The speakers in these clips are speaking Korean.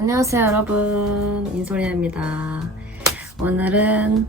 안녕하세요 여러분. 인솔이입니다. 오늘은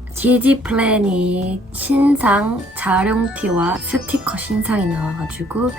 플래닛 신상 자룡티와 스티커 신상이 나와가지고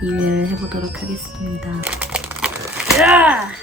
리뷰를 해보도록 하겠습니다. 야!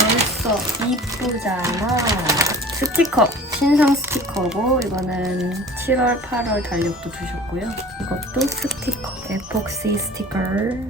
벌써 이쁘잖아 스티커 신상 스티커고 이거는 7월 8월 달력도 주셨고요. 이것도 스티커 에폭시 스티커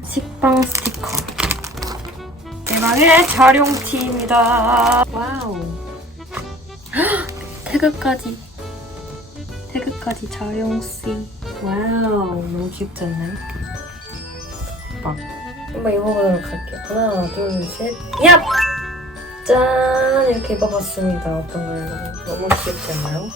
식빵 스티커. 대망의 자룡티입니다. 와우. 헉, 태그까지. 태그까지 자룡씨. 와우 너무 귀엽지 않나요? 대박 한번 입어보도록 할게요. 하나 둘셋. 얍! 짠! 이렇게 입어봤습니다. 어떤 걸로. 너무 귀엽지 않나요?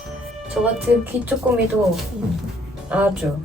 저 같은 귀쭈꾸미도 아주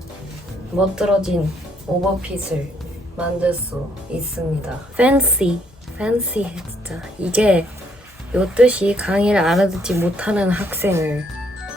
멋들어진 오버핏을 만들 수 있습니다. 팬시. 팬시해, 진짜. 이게 요 뜻이 강의를 알아듣지 못하는 학생을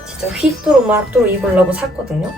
진짜 휘도록 마도록 입으려고 샀거든요.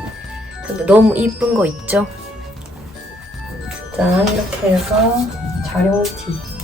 근데 너무 이쁜 거 있죠? 짠, 이렇게 해서 자룡티.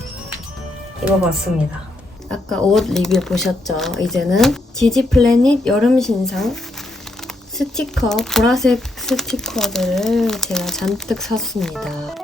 입어봤습니다. 아까 옷 리뷰 보셨죠? 이제는 지지 플래닛 여름 신상 스티커, 보라색 스티커들을 제가 잔뜩 샀습니다.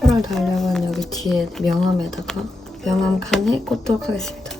8월 달력은 여기 뒤에 명함에다가 명함 칸에 꽂도록 하겠습니다.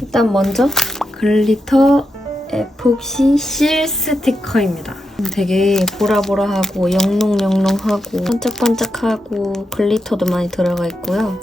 일단 먼저 글리터 에폭시 실 스티커입니다. 되게 보라보라하고 영롱영롱하고 반짝반짝하고 글리터도 많이 들어가 있고요.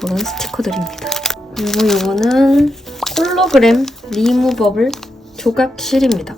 그런 스티커들입니다. 그리고 이거는 홀로그램 리무버블 조각 실입니다.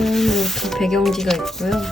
음, 이렇게 배경지가 있고요.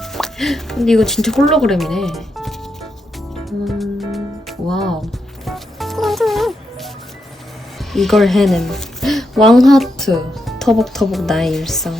근데 이거 진짜 홀로그램이네. 음, 와우. 이걸 해냄. 왕하트. 터벅터벅 나의 일상.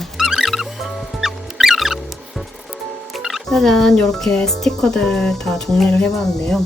짜잔, 이렇게 스티커들을 다 정리를 해봤는데요.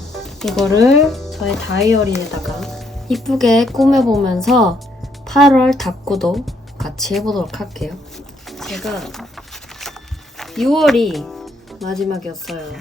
이거를 저의 다이어리에다가 이쁘게 꾸며보면서 8월 답구도 같이 해보도록 할게요. 제가 6월이 마지막이었어요.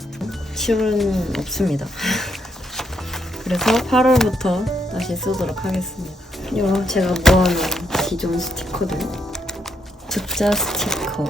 7월은 없습니다. 그래서 8월부터 다시 쓰도록 하겠습니다. 이런 제가 모아놓은 기존 스티커들. 숫자 스티커.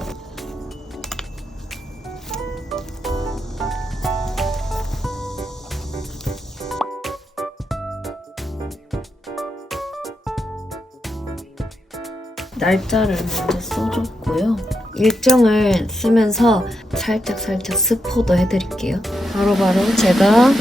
날짜를 먼저 써줬고요. 일정을 쓰면서 살짝살짝 스포도 해드릴게요. 바로바로 제가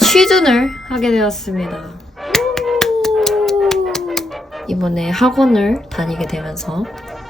취준을 하게 되었습니다. 이번에 학원을 다니게 되면서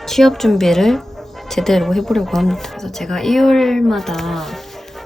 취업 준비를 제대로 해보려고 합니다. 그래서 제가 일요일마다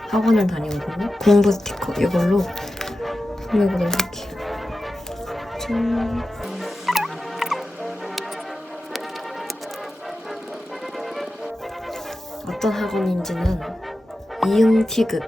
학원을 다니거든요. 공부 스티커 이걸로 꾸며보도록 할게요. 짠. 어떤 학원인지는 이응 티급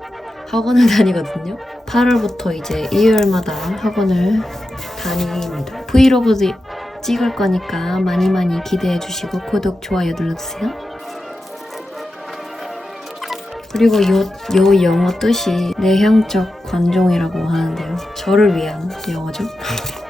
학원을 다니거든요. 8월부터 이제 일요일마다 학원을 다닙니다. 브이로그도 찍을 거니까 많이 많이 기대해 주시고 구독, 좋아요 눌러주세요. 그리고 요, 요 영어 뜻이 내향적 관종이라고 하는데요. 저를 위한 영어죠.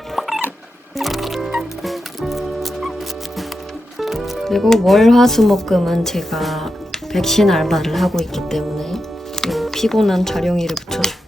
그리고 월화수목금은 제가 백신 알바를 하고 있기 때문에 이 피곤한 자룡이를 붙여줄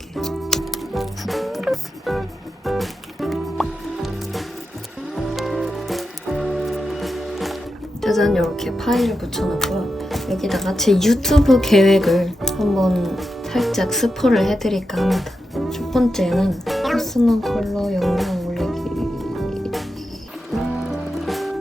이렇게 파일을 붙여놓고요. 여기다가 제 유튜브 계획을 한번 살짝 스포를 해드릴까 합니다. 첫 번째는 퍼스널 컬러 영상 올리기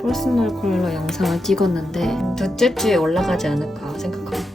퍼스널 컬러 영상을 찍었는데 둘째 주에 올라가지 않을까 생각합니다.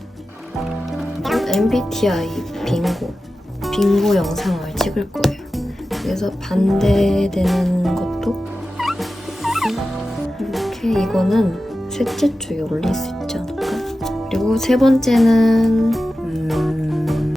MBTI 빙고 빙고 영상을 찍을 거예요. 그래서 반대되는 것도 이렇게 이거는 셋째 주에 올릴 수 있지 않을까? 그리고 세 번째는 음...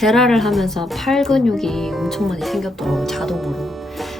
베라를 하면서 팔 근육이 엄청 많이 생겼더라고 자동으로.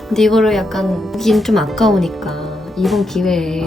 근데 이거를 약간 보기엔 좀 아까우니까 이번 기회에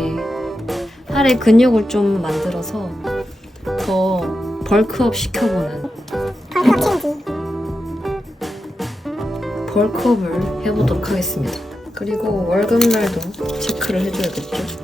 팔에 근육을 좀 만들어서 더 벌크업 시켜보는 벌크업 챌린지 벌크업을 해보도록 하겠습니다. 그리고 월급날도 체크를 해줘야겠죠.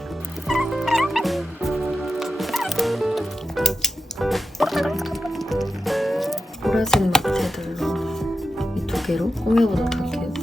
보라색 막대들로 이 두 개로 꾸며보도록 할게요.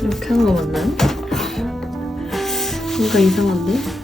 이렇게 하는 거 맞나요? 뭔가 이상한데?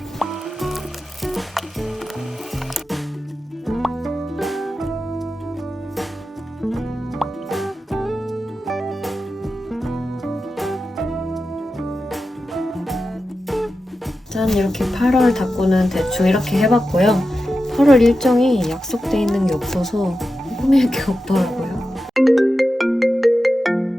짠 이렇게 8월 닦고는 대충 이렇게 해봤고요. 8월 일정이 약속돼 있는 게 없어서 꾸밀 게 없더라고요.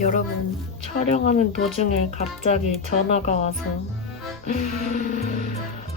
여러분 촬영하는 도중에 갑자기 전화가 와서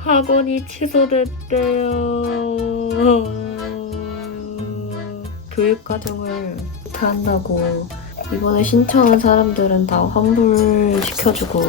학원이 취소됐대요. 교육과정을 못한다고 이번에 신청한 사람들은 다 환불시켜주고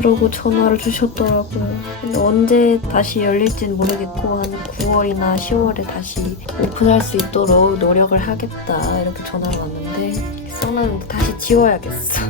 그러고 전화를 주셨더라고요. 근데 언제 다시 열릴지는 모르겠고 한 9월이나 10월에 다시 오픈할 수 있도록 노력을 하겠다 이렇게 전화가 왔는데 써는 다시 지워야겠어.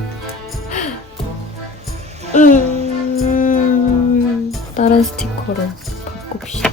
음, 다른 스티커로 바꿉시다.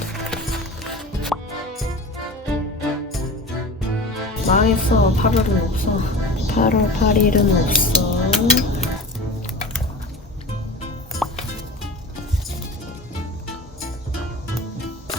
망했어. 8월은 없어. 8월 8일은 없어.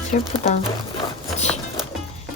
슬프다. 치,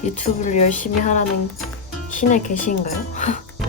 유튜브를 열심히 하라는 신의 계시인가요?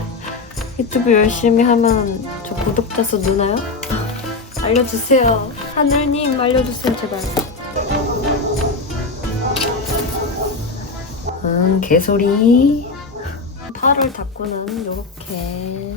유튜브 열심히 하면 저 구독자 수 느나요? 알려주세요. 하늘님 알려주세요 제발. 응 개소리. 팔을 닦고는 이렇게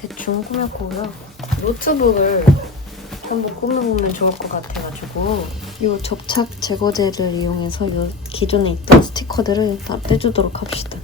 대충 꾸몄고요. 노트북을 한번 꾸며보면 좋을 것 같아가지고 이 접 착 제거제를 이용해서 이 기존에 있던 스티커들을 다 빼주도록 합시다.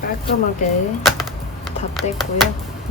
깔끔하게 다 떼고요.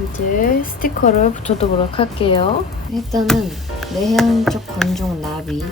이제 스티커를 붙여두도록 할게요. 일단은 내향적 건종 나비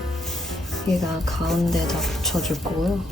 얘가 가운데다 붙여줄 거고요.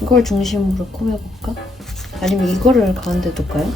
이걸 중심으로 꾸며볼까? 아니면 이거를 가운데 둘까요?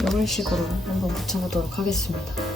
이런 식으로 한번 붙여보도록 하겠습니다.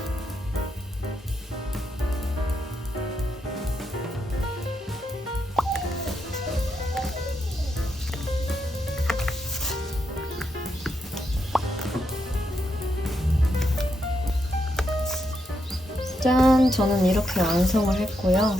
짠! 저는 이렇게 완성을 했고요.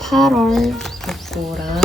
8월 닭고랑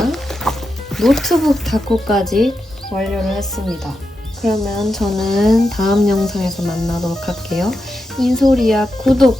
노트북 닭고까지 완료를 했습니다. 그러면 저는 다음 영상에서 만나도록 할게요. 인소리야 구독,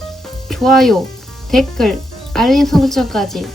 좋아요, 댓글, 알림 설정까지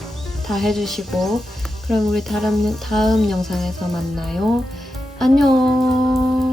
다 해주시고 그럼 우리 다음, 다음 영상에서 만나요. 안녕